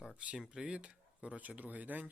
Так, всім привіт. Коротше, другий день.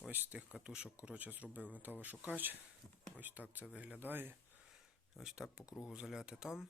Ось з тих катушок, коротше, зробив металошукач. Ось так це виглядає. Ось так по кругу заляти там.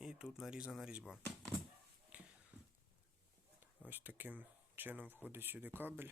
І тут нарізана різьба. Ось таким чином входить сюди кабель.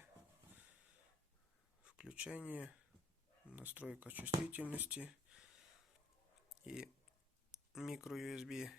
Включення, настройка чувствительності і мікро USB.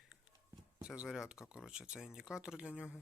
Це зарядка, коротше, це індикатор для нього.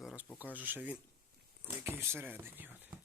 Зараз покажу, що він який всередині. От.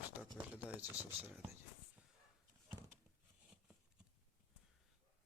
Ось так виглядає це все всередині.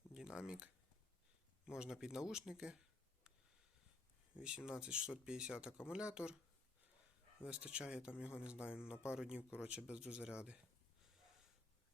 Динамік. Можна під наушники. 18650 акумулятор. Вистачає там його, не знаю, на пару днів, коротше, без дозаряди.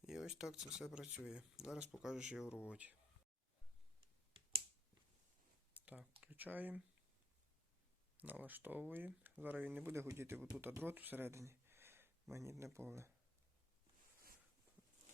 І ось так це все працює. Зараз покажу, що його в роботі. Так, включаємо. Налаштовуємо. Зараз він не буде гудіти, бо тут дрот всередині. Магнітне поле.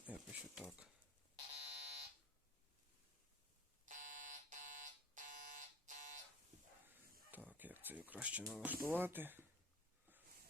Якось отак. Так, як це краще налаштувати?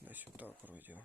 Десь отак вроді.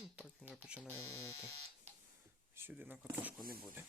Ну, так вже починає ловити. Сюди на катушку не буде.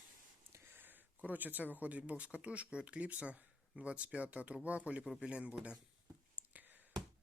Коротше, це виходить блок з катушкою. От кліпса 25-та труба, поліпропілен буде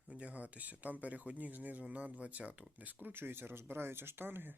одягатися. Там переходник знизу на 20-ту. де скручується, розбираються штанги.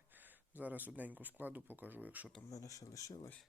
Зараз одненьку складу покажу, якщо там в мене ще лишилось.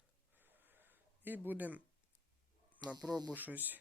І будемо на пробу щось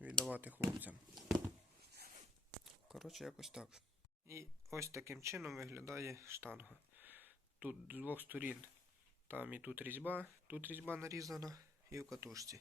віддавати хлопцям. Коротше, якось так. І ось таким чином виглядає штанга. Тут з двох сторін. Там і тут різьба, тут різьба нарізана і в катушці.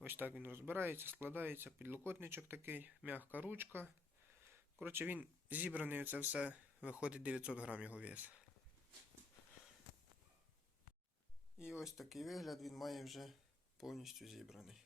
Ось так він розбирається, складається, підлокотничок такий, м'яка ручка. Коротше, він зібраний, це все виходить 900 грам його вес. І ось такий вигляд він має вже повністю зібраний.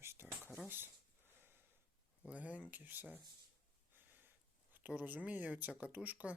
Ось так, раз. Легенький, все. Хто розуміє, оця катушка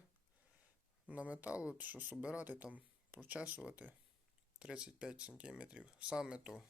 на метал, от, що собирати там, прочесувати 35 см. Саме то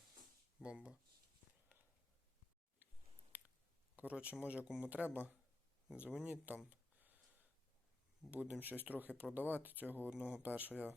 бомба. Коротше, може кому треба, дзвоніть там. Будемо щось трохи продавати. Цього одного першого я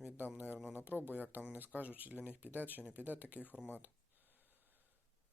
віддам, напевно, на пробу, як там вони скажуть, чи для них піде, чи не піде такий формат.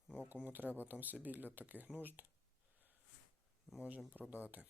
Ну, кому треба там собі для таких нужд, можемо продати.